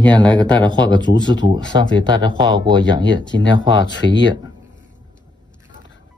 今天来给大家画个竹枝图。上次给大家画过仰叶，今天画垂叶。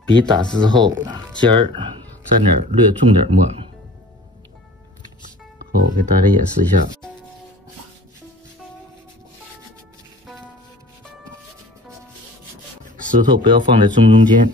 笔打湿之后，尖儿在哪儿略重点墨。我给大家演示一下。石头不要放在正中间。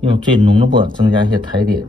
用最浓的墨增加一些台点。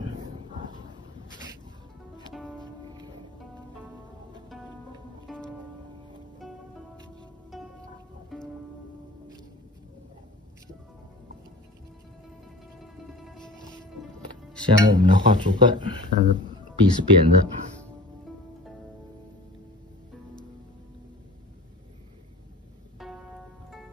下面我们来画竹竿，但是笔是扁的。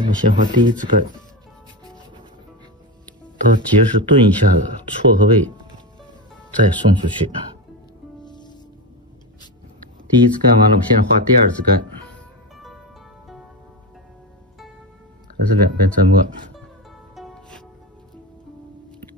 我们先画第一支杆，到结实顿一下子，错个位，再送出去。第一支竿完了，我们现在画第二支竿。还是两边沾墨，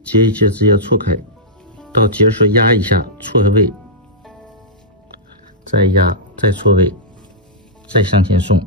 结一结直接错开，到结时压一下错位，再压再错位，再向前送，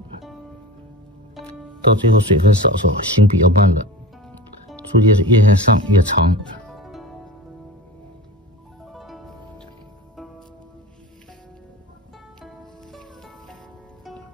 到最后水分少时候行比较慢了，竹节是越向上越长。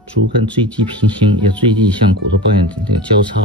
竹竿最低平行，也最低像骨头棒一样那个交叉。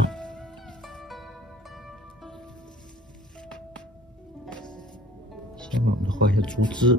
先把我们画一下竹枝，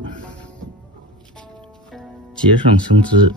节上生枝。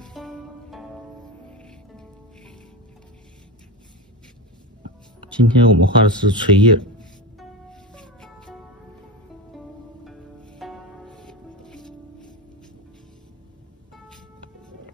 今天我们画的是垂叶。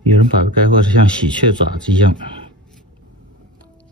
有人把它概括的像喜鹊爪子一样，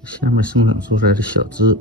下面生长出来的小枝，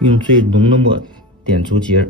用最浓的墨点竹节。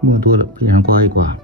墨多了，背上刮一刮。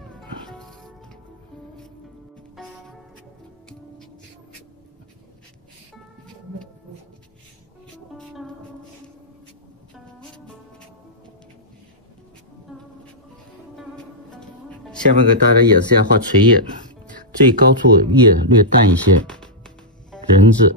下面给大家演示一下画垂叶，最高处叶略淡一些，人字、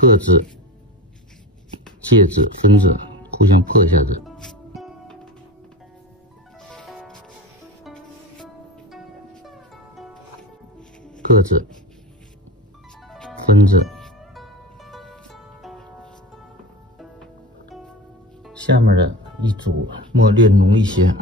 个字、戒字、分字互相破一下子。个字、分字，下面的一组墨略浓一些，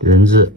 人字，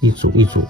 一组一组，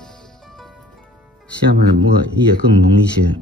下面的墨也更浓一些。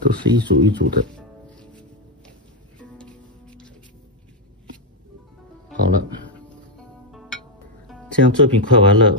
都是一组一组的。这样作品快完了。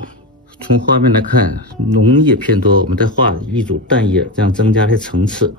从画面来看，浓叶偏多，我们再画一组淡叶，这样增加些层次。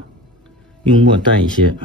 用墨淡一些，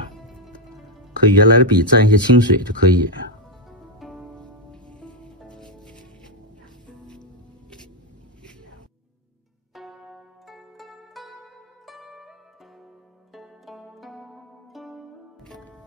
可以原来的笔蘸一些清水就可以。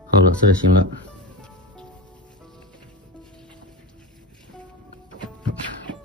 好了，这就行了。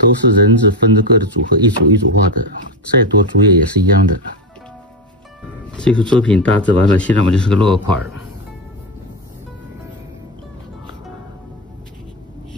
都是人字分着个的组合，一组一组画的，再多竹叶也是一样的。这幅作品大致完了，现在我们就是个落款。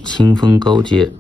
清风高洁，